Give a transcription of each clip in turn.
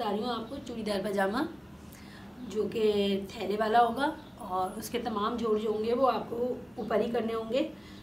बता रही हूँ आपको, चूड़ीदार पजामा, जो कि थैले वाला होगा, और उसके तमाम जोड़ जो होंगे वो आपको ऊपर ही करने होंगे।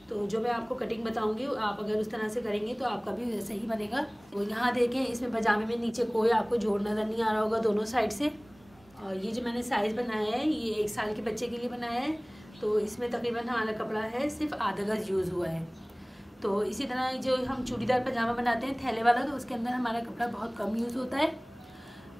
तो जो मैं आपको कटिंग बताऊँगी, आप अगर उस तरह से करेंगे तो आपका भी वैसे ही बनेगा। तो यहाँ देखें, इसमें पजामे में नीचे कोई आपको जोड़ नज़र नहीं आ रहा होगा दोनों साइड से। और ये जो मैंने साइज़ बनाया है, ये एक साल के बच्चे के लिए बनाया है। तो इसमें तकरीबन हमारा कपड़ा है, सिर्फ़ आधा गज यूज़ हुआ है। तो इसी तरह जो हम चूड़ीदार पजामा बनाते हैं, थैले वाला तो उसके अंदर हमारा कपड़ा बहुत कम यूज़ होता है।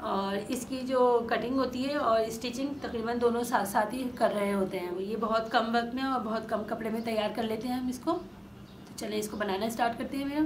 और इसकी जो कटिंग होती है और स्टिचिंग तकरीबन दोनों साथ साथ ही कर रहे होते हैं। ये बहुत कम वक्त में और बहुत कम कपड़े में तैयार कर लेते हैं हम इसको। तो चलें इसको बनाना स्टार्ट करते हैं मेरा।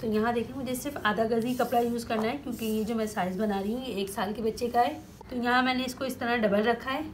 तो यहाँ देखें मुझे सिर्फ़ आधा गज ही कपड़ा यूज़ करना है क्योंकि ये जो मैं साइज़ बना रही हूँ, ये एक साल के बच्चे का है। तो यहाँ मैंने इसको इस तरह डबल रखा है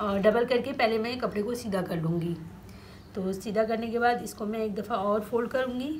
और डबल करके पहले मैं कपड़े को सीधा कर लूँगी। तो सीधा करने के बाद इसको मैं एक दफ़ा और फोल्ड करूँगी।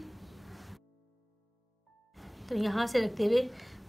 तो यहाँ से रखते हुए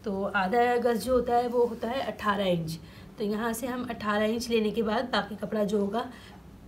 तो आधा गज जो होता है, वो होता है अट्ठारह इंच। तो यहाँ से हम अट्ठारह इंच लेने के बाद बाकी कपड़ा जो होगा,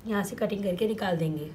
यहाँ से कटिंग करके निकाल देंगे।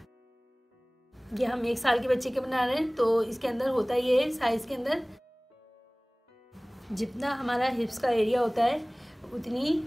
ये हम एक साल के बच्चे के बना रहे हैं तो इसके अंदर होता ये है साइज़ के अंदर जितना हमारा हिप्स का एरिया होता है, उतनी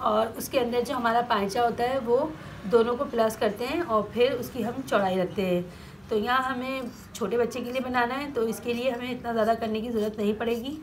और उसके अंदर जो हमारा पाँचा होता है, वो दोनों को प्लस करते हैं और फिर उसकी हम चौड़ाई रखते हैं। तो यहाँ हमें छोटे बच्चे के लिए बनाना है तो इसके लिए हमें इतना ज़्यादा करने की ज़रूरत नहीं पड़ेगी।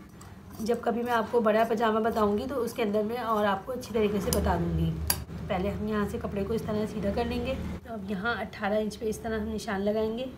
जब कभी मैं आपको बड़ा पजामा बताऊँगी तो उसके अंदर मैं और आपको अच्छी तरीके से बता दूँगी। तो पहले हम यहाँ से कपड़े को इस तरह सीधा कर लेंगे। तो अब यहाँ अट्ठारह इंच पे इस तरह हम निशान लगाएँगे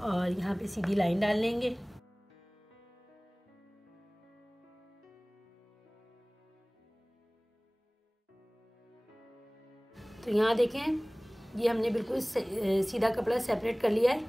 और यहाँ पे सीधी लाइन डाल लेंगे। तो यहाँ देखें ये हमने बिल्कुल सीधा कपड़ा सेपरेट कर लिया है।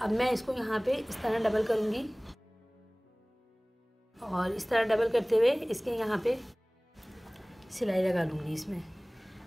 अब मैं इसको यहाँ पे इस तरह डबल करूँगी। और इस तरह डबल करते हुए इसके यहाँ पे सिलाई लगा लूँगी इसमें।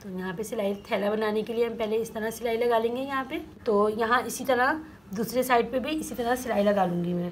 तो यहाँ पे सिलाई थैला बनाने के लिए हम पहले इस तरह सिलाई लगा लेंगे यहाँ पे। तो यहाँ इसी तरह दूसरे साइड पे भी इसी तरह सिलाई लगा लूँगी मैं।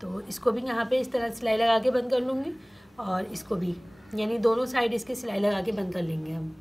तो इसको भी यहाँ पे इस तरह सिलाई लगा के बंद कर लूँगी और इसको भी, यानी दोनों साइड इसके सिलाई लगा के बंद कर लेंगे हम।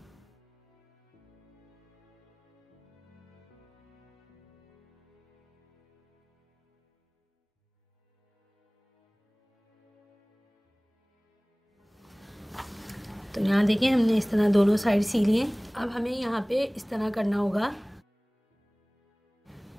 तो यहाँ देखिए, हमने इस तरह दोनों साइड सी लिए। अब हमें यहाँ पे इस तरह करना होगा।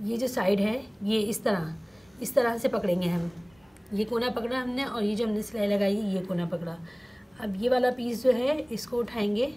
ये जो साइड है, ये इस तरह इस तरह से पकड़ेंगे हम। ये कोना पकड़ा हमने और ये जो हमने सिलाई लगाई, ये कोना पकड़ा। अब ये वाला पीस जो है, इसको उठाएँगे,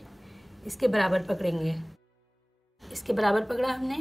इसके बराबर पकड़ेंगे। इसके बराबर पकड़ा हमने,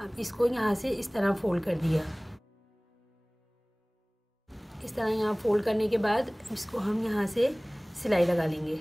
अब इसको यहाँ से इस तरह फोल्ड कर दिया। इस तरह यहाँ फोल्ड करने के बाद इसको हम यहाँ से सिलाई लगा लेंगे।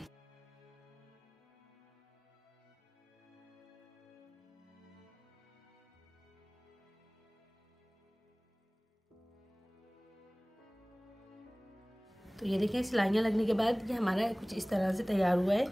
तो ये देखें सिलाइयाँ लगने के बाद ये हमारा कुछ इस तरह से तैयार हुआ है।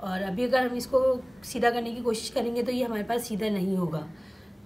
और अभी अगर हम इसको सीधा करने की कोशिश करेंगे तो ये हमारे पास सीधा नहीं होगा।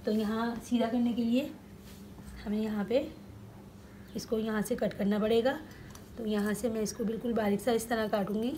तो यहाँ सीधा करने के लिए हमें यहाँ पे इसको यहाँ से कट करना पड़ेगा। तो यहाँ से मैं इसको बिल्कुल बारीक सा इस तरह काटूँगी।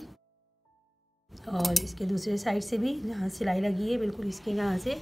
और इसके दूसरे साइड से भी जहाँ सिलाई लगी है, बिल्कुल इसके यहाँ से।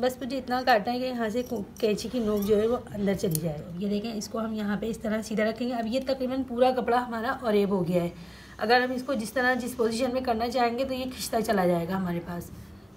बस मुझे इतना काटना है कि यहाँ से कैंची की नोक जो है वो अंदर चली जाए। ये देखें, इसको हम यहाँ पे इस तरह सीधा रखेंगे। अब ये तकरीबन पूरा कपड़ा हमारा ऑरेब हो गया है। अगर हम इसको जिस तरह जिस पोजीशन में करना चाहेंगे तो ये खिंचता चला जाएगा हमारे पास।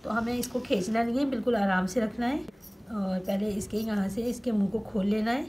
तो हमें इसको खींचना नहीं है, बिल्कुल आराम से रखना है। और पहले इसके यहाँ से इसके मुँह को खोल लेना है।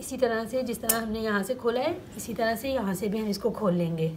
इसी तरह से जिस तरह हमने यहाँ से खोला है, इसी तरह से यहाँ से भी हम इसको खोल लेंगे।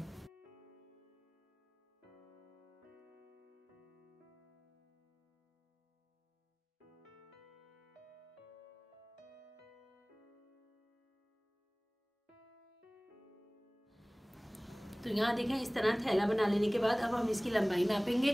तो यहाँ देखें, इस तरह थैला बना लेने के बाद अब हम इसकी लंबाई नापेंगे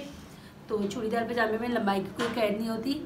तो चूड़ीदार पजामे में लंबाई की कोई कैद नहीं होती।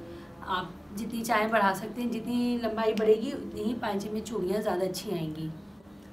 आप जितनी चाहें बढ़ा सकते हैं, जितनी लंबाई बढ़ेगी, उतनी ही पाँचे में चूड़ियाँ ज़्यादा अच्छी आएँगी।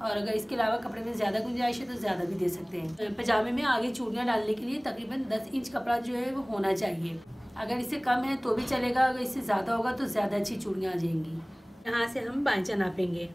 और अगर इसके अलावा कपड़े में ज़्यादा गुंजाइश है तो ज़्यादा भी दे सकते हैं। पजामे में आगे चूड़ियाँ डालने के लिए तकरीबन दस इंच कपड़ा जो है, वो होना चाहिए। अगर इससे कम है तो भी चलेगा, अगर इससे ज़्यादा होगा तो ज़्यादा अच्छी चूड़ियाँ आ जाएँगी। यहाँ से हम पाँचा नापेंगे।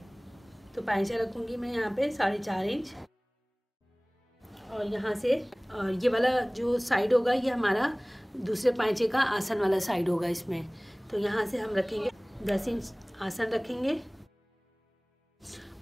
तो पाँचा रखूँगी मैं यहाँ पर साढ़े चार इंच। और यहाँ से ये वाला जो साइड होगा, ये हमारा दूसरे पाँचे का आसन वाला साइड होगा इसमें। तो यहाँ से हम रखेंगे, दस इंच आसन रखेंगे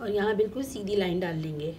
और यहाँ बिल्कुल सीधी लाइन डाल लेंगे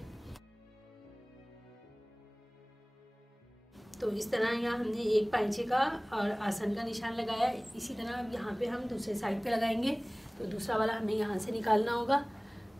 तो इस तरह यहाँ हमने एक पाइचे का और आसन का निशान लगाया। इसी तरह अब यहाँ पे हम दूसरे साइड पे लगाएँगे। तो दूसरा वाला हमें यहाँ से निकालना होगा।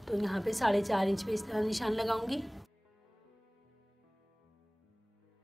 तो यहाँ पे साढ़े चार इंच पे इस तरह निशान लगाऊँगी।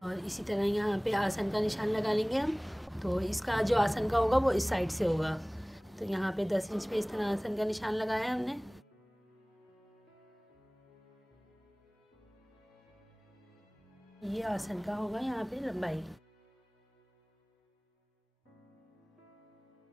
और इसी तरह यहाँ पे आसन का निशान लगा लेंगे हम। तो इसका जो आसन का होगा वो इस साइड से होगा। तो यहाँ पे दस इंच पे इस तरह आसन का निशान लगाया हमने। ये आसन का होगा यहाँ पे लंबाई।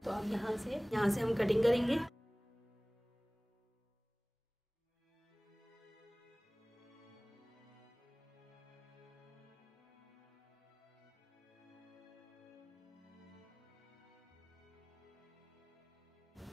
तो अब यहाँ से यहाँ से हम कटिंग करेंगे।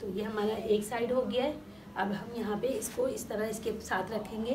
तो ये हमारा एक साइड हो गया है। अब हम यहाँ पे इसको इस तरह इसके साथ रखेंगे।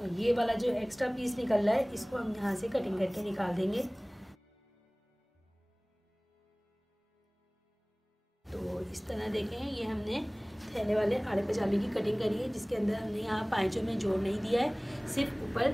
और ये वाला जो एक्स्ट्रा पीस निकल रहा है, इसको हम यहाँ से कटिंग करके निकाल देंगे। तो इस तरह देखें, ये हमने थैले वाले आड़े पजामे की कटिंग करी है, जिसके अंदर हमने यहाँ पाँचों में जोड़ नहीं दिया है, सिर्फ़ ऊपर।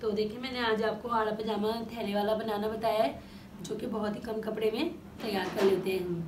तो देखिए मैंने आज आपको आड़ा पजामा थैले वाला बनाना बताया है। जो कि बहुत ही कम कपड़े में तैयार कर लेते हैं हम।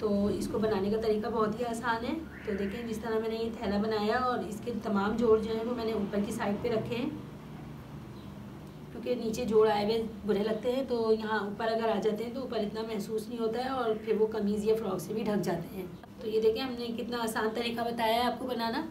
तो इसको बनाने का तरीका बहुत ही आसान है। तो देखें, जिस तरह मैंने ये थैला बनाया और इसके तमाम जोड़ जो हैं वो मैंने ऊपर की साइड पे रखे हैं। क्योंकि नीचे जोड़ आए हुए बुरे लगते हैं तो यहाँ ऊपर अगर आ जाते हैं तो ऊपर इतना महसूस नहीं होता है और फिर वो कमीज़ या फ्रॉक से भी ढक जाते हैं। तो ये देखें, हमने कितना आसान तरीका बताया है आपको बनाना।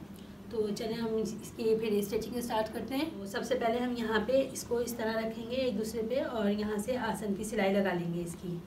तो चलें हम इसकी फिर स्टिचिंग स्टार्ट करते हैं। तो सबसे पहले हम यहाँ पे इसको इस तरह रखेंगे एक दूसरे पे और यहाँ से आसन की सिलाई लगा लेंगे इसकी।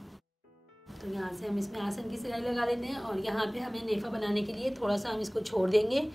तो यहाँ से हम इसमें आसन की सिलाई लगा लेते हैं और यहाँ पे हमें नेफा बनाने के लिए थोड़ा सा हम इसको छोड़ देंगे।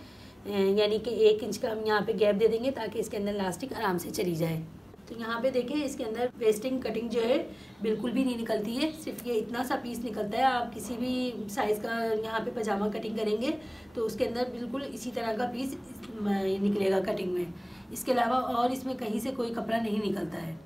यानी कि एक इंच का हम यहाँ पर गैप दे देंगे ताकि इसके अंदर लास्टिक आराम से चली जाए। तो यहाँ पे देखें, इसके अंदर वेस्टिंग कटिंग जो है, बिल्कुल भी नहीं निकलती है। सिर्फ़ ये इतना सा पीस निकलता है, आप किसी भी साइज़ का यहाँ पे पजामा कटिंग करेंगे तो उसके अंदर बिल्कुल इसी तरह का पीस निकलेगा कटिंग में। इसके अलावा और इसमें कहीं से कोई कपड़ा नहीं निकलता है।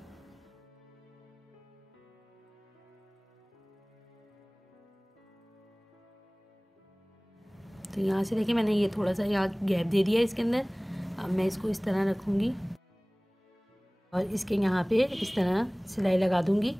तो यहाँ से देखिए मैंने ये थोड़ा सा यहाँ गैप दे दिया इसके अंदर। अब मैं इसको इस तरह रखूँगी। और इसके यहाँ पे इस तरह सिलाई लगा दूँगी।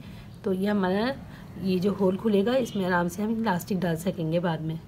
तो ये हमारा, ये जो होल खुलेगा, इसमें आराम से हम इलास्टिक डाल सकेंगे बाद में।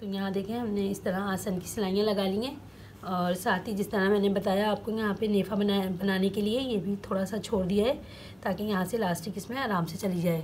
तो यहाँ देखें, हमने इस तरह आसन की सिलाइयाँ लगा ली हैं और साथ ही जिस तरह मैंने बताया आपको यहाँ पे नेफा बना बनाने के लिए, ये भी थोड़ा सा छोड़ दिया है ताकि यहाँ से लास्टिक इसमें आराम से चली जाए।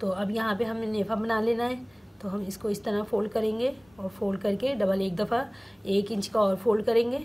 तो अब यहाँ पे हमें नेफा बना लेना है तो हम इसको इस तरह फ़ोल्ड करेंगे और फोल्ड करके डबल एक दफ़ा एक इंच का और फोल्ड करेंगे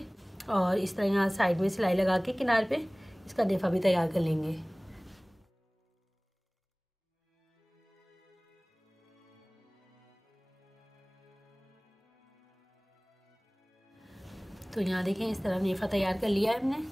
और इस तरह यहाँ साइड में सिलाई लगा के किनारे पर इसका नेफा भी तैयार कर लेंगे। तो यहाँ देखें, इस तरह नेफा तैयार कर लिया है हमने,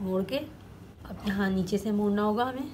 मोड़ के। अब यहाँ नीचे से मोड़ना होगा हमें।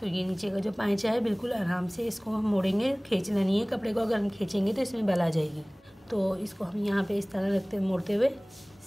तो ये नीचे का जो पाँचा है, बिल्कुल आराम से इसको हम मोड़ेंगे, खींचना नहीं है। कपड़े को अगर हम खींचेंगे तो इसमें बल आ जाएगी। तो इसको हम यहाँ पे इस तरह रखते मोड़ते हुए।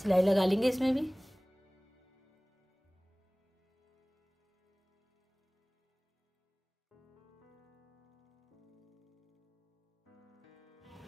सिलाई लगा लेंगे इसमें भी।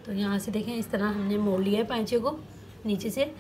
तो यहाँ से देखें, इस तरह हमने मोड़ लिया है पाँचे को नीचे से।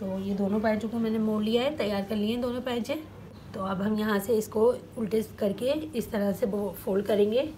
तो ये दोनों पैंचों को मैंने मोड़ लिया है, तैयार कर लिए हैं दोनों पैंचे। तो अब हम यहाँ से इसको उल्टे करके इस तरह से फोल्ड करेंगे।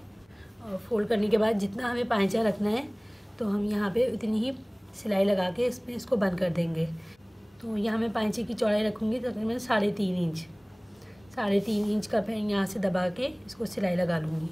और फोल्ड करने के बाद जितना हमें पैंचा रखना है तो हम यहाँ पे उतनी ही सिलाई लगा के इसमें इसको बंद कर देंगे। तो यहाँ मैं पैंचे की चौड़ाई रखूँगी तकरीबन साढ़े तीन इंच। साढ़े तीन इंच का फिर यहाँ से दबा के इसको सिलाई लगा लूँगी।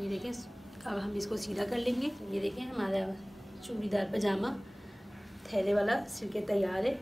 ये देखें, अब हम इसको सीधा कर लेंगे। ये देखें, हमारा चूड़ीदार पजामा थैले वाला सिल के तैयार है।